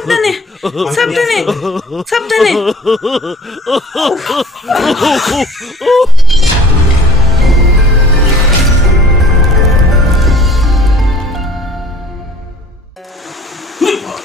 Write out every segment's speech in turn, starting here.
사단에 사단에 사단에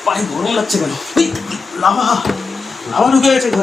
빨리 노랑 지금 나와. 나와 누구야 지금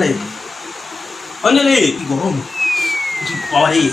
언니 이 노랑 와리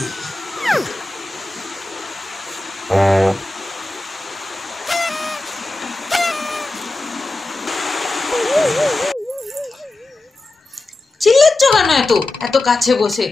চিল্লাচ্ছ কেন এত? এত কাছে বসে।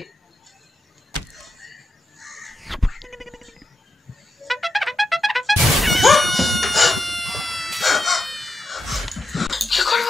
কি করব?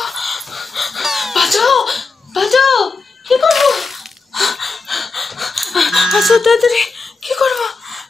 তাড়াতাড়ি কি করব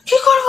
কি করব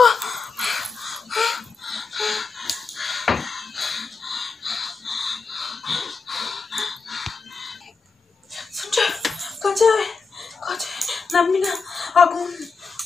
সঞ্জয় কাছে আয়, কাছে আয়। নামবি না আগুন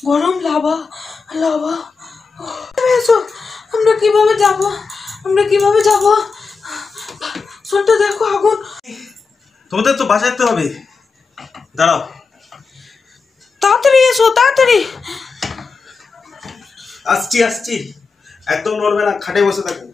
গরম লাভা লাভা। এসো আমরা কীভাবে যাব? আমরা কীভাবে যাব? সন্ধ্যা দেখো আগুন। তোমাদের তো বাঁচাতে হবে। দাঁড়াও। তাড়াতাড়ি এসো তাড়াতাড়ি। আসছি আসছি। একদম নড়বে না খাটে বসে থাকো।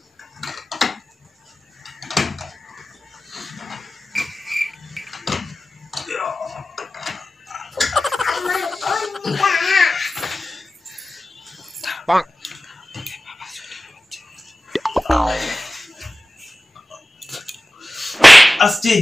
আসছি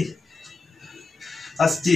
আসছি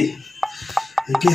একে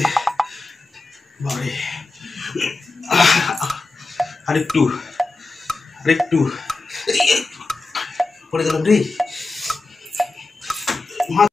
বাবারে আরেকটু আরেকটু পড়ে গেলাম রে মা,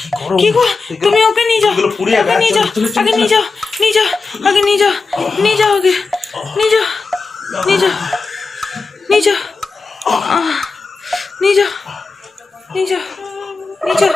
কি গরম কি গো তুমি ওকে নিয়ে যাও এগুলো পুড়ে ওকে যাবে। নিয়ে যাও চলো, চলো, আগে চলো, নিয়ে যাও নিয়ে যাও আগে নিয়ে যাও নিয়ে যাও আগে নিয়ে যাও নিয়ে যাও নিয়ে যাও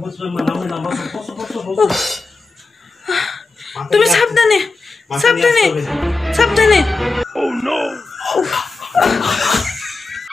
বসবে, মা, নামবে না, বসো, বসো, বসো, বসো। মাথায় তুমি রাখতে- সাবধানে মাথায় সাবধানে নিয়ে আসতে হবে। সাবধানে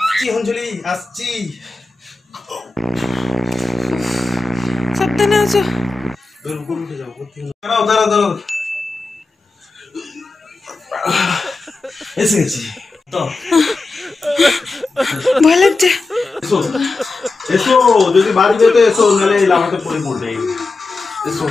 আসছি অঞ্জলি আসছি সাবধানে আছো বের উপরে উঠে যাও, উপর থেকে। দাঁড়াও দাঁড়াও দাঁড়াও এসে গেছি তো ভয় লাগছে এসো এসো যদি বাড়ি যেতে এসো নাহলে এই লাভাতে পড়ে পড়বে এসো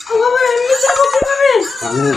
কীভাবে সামনে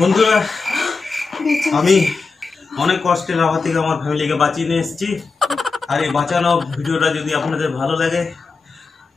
বন্ধুরা আমি অনেক কষ্টে লাভা থেকে আমার ফ্যামিলিকে বাঁচিয়ে নিয়ে এসেছি। আর এই বাঁচানো ভিডিওটা যদি আপনাদের ভালো লাগে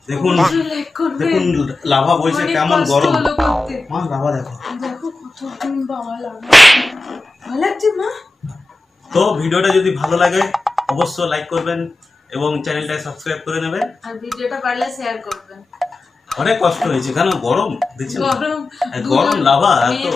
দেখুন দেখুন লাভা বইছে কেমন গরম। মা লাভা দেখো। তো ভিডিওটা যদি ভালো লাগে অবশ্যই লাইক করবেন এবং চ্যানেলটা সাবস্ক্রাইব করে নেবেন। আর ভিডিওটা পারলে শেয়ার করবেন। অনেক কষ্ট হয়েছে কেন গরম? দেখছেন তো? গরম গরম লাভা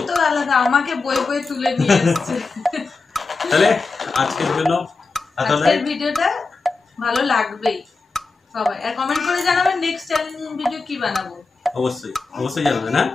তো আলাদা আমাকে বই বই তুলে নিয়ে এসছে। তাহলে আজকের জন্য তাহলে আজকের ভিডিওটা ভালো লাগবেই সবাই। আর কমেন্ট করে জানাবেন নেক্সট চ্যালেঞ্জিং ভিডিও কি বানাবো। অবশ্যই অবশ্যই জানাবেন হ্যাঁ?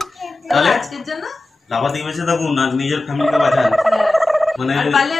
তাহলে আজকের জন্য? লাভা দিয়ে বেঁচে থাকুন আর নিজের ফ্যামিলিকে বাঁচান। হ্যাঁ। মানে পারলে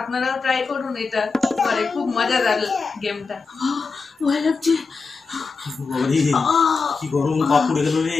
আপনারাও ট্রাই করুন এটা করে। খুব মজাদার গেমটা ভয় লাগছে। কি গরম বাপুরে গেল রে।